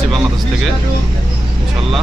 যাচ্ছি বাংলাদেশ থেকে ইনশাল্লাহ।